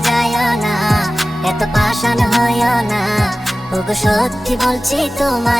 যায় না এত না। সত্যি বলছি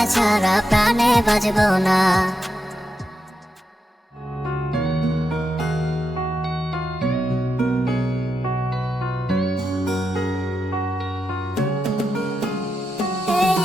ছাড়া প্রাণে বাজবো না। এই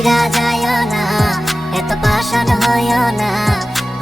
চাইরা যায় না, এত পাষাণ হইও না।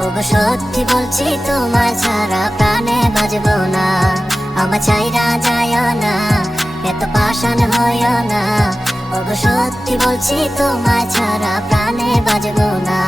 ওগো সত্যি বলছি, তোমার ছাড়া প্রাণে বাজবো না। আমার চাইরা যায় না, এত পাষাণ হইও না। ওগো সত্যি বলছি, তোমার ছাড়া প্রাণে বাজবো না।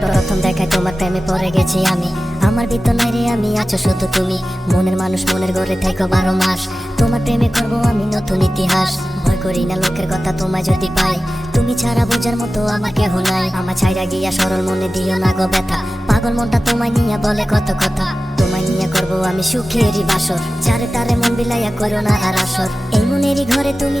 প্রথম দেখায় তোমার প্রেমে পড়ে গেছি আমি। আমার রে, আমি আছো শুধু তুমি। মনের মানুষ মনের ঘরে থেকো বারো মাস। তোমার প্রেমে করব আমি নতুন ইতিহাস। ভয় করি না লোকের কথা তোমায় যদি পাই। তুমি ছাড়া বোঝার মতো আমার কেহ নাই। আমার ছাইরা গিয়া সরল মনে দিও না গো ব্যথা। পাগল মনটা তোমায় নিয়ে বলে কত কথা। তোমায় নিয়ে করব আমি সুখেরই বাসর। চারে তারে মন বিলাইয়া করো না আর আসর। এই মনেরই ঘরে তুমি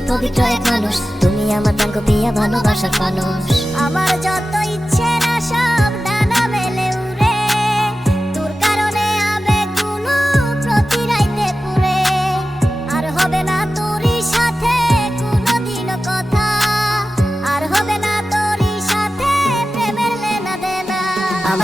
পবিত্র এক মানুষ। তুমি আমার তাঙ্গ পিয়া ভালোবাসার মানুষ আমার যত ইচ্ছে না সব ডানা মেলে উড়ে।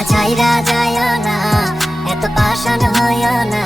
আমার চাইরা যায় না, এত পাষাণ হইও না।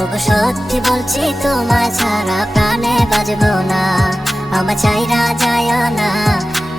ওগো সত্যি বলছি তোমার ছাড়া প্রাণে বাজবো না। আমার ছাইরা যায় না,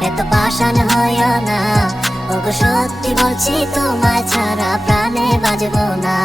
এত পাষাণ হইও না। ওগো সত্যি বলছি তোমার ছাড়া প্রাণে বাজবো না।